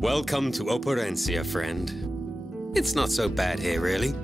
Welcome to Operencia, friend. It's not so bad here, really.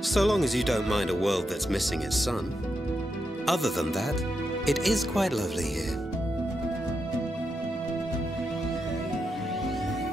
So long as you don't mind a world that's missing its sun. Other than that, it is quite lovely here.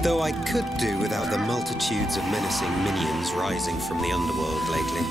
Though I could do without the multitudes of menacing minions rising from the underworld lately.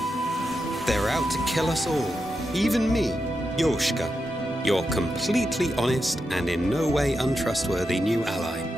They're out to kill us all, even me, Jóska, your completely honest and in no way untrustworthy new ally.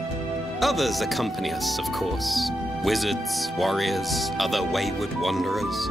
Others accompany us, of course wizards, warriors, other wayward wanderers.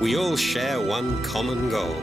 We all share one common goal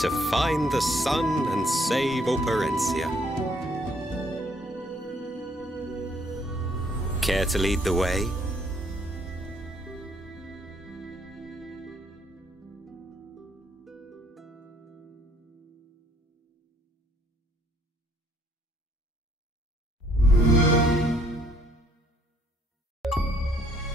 to find the sun and save Operencia. Care to lead the way?